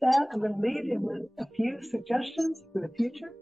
that, I'm going to leave you with a few suggestions for the future.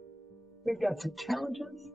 We've got some challenges.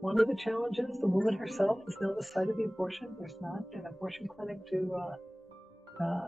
One of the challenges, the woman herself is now the site of the abortion. There's not an abortion clinic to, uh, uh,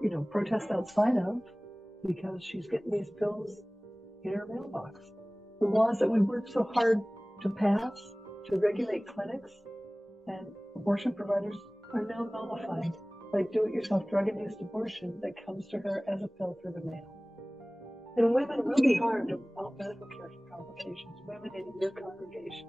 you know, protest outside of because she's getting these pills in her mailbox. The laws that we worked so hard to pass to regulate clinics and abortion providers are now nullified by do-it-yourself drug-induced abortion that comes to her as a pill through the mail. And women will be harmed about medical care for complications. Women in your congregation,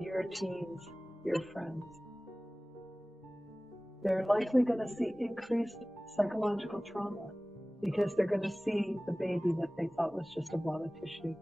your teens, your friends. They're likely going to see increased psychological trauma because they're going to see the baby that they thought was just a blob of tissue,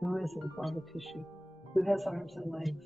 who isn't a blob of tissue, who has arms and legs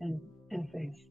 and, and face.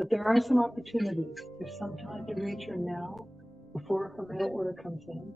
But there are some opportunities. There's some time to reach her now before her mail order comes in.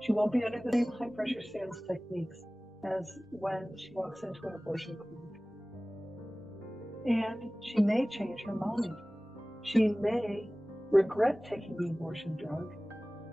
She won't be under the same high pressure sales techniques as when she walks into an abortion clinic. And she may change her mind. She may regret taking the abortion drug,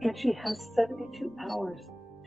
and she has 72 hours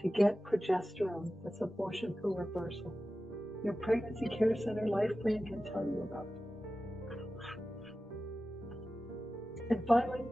to get progesterone. That's abortion pill reversal. Your pregnancy care center LifePlan can tell you about it. And finally,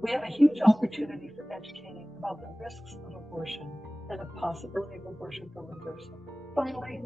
we have a huge opportunity for educating about the risks of abortion and the possibility of abortion for reversal. Finally,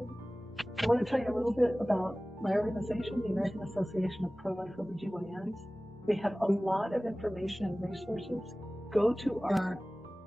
I want to tell you a little bit about my organization, the American Association of Pro-Life OBGYNs. We have a lot of information and resources. Go to our,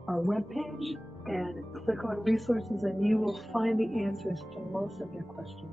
our webpage and click on resources and you will find the answers to most of your questions.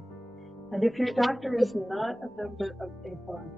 And if your doctor is not a member of AAPLOG,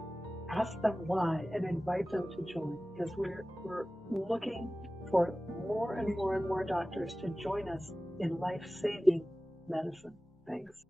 ask them why and invite them to join because we're, we're looking for more and more and more doctors to join us in life saving medicine. Thanks.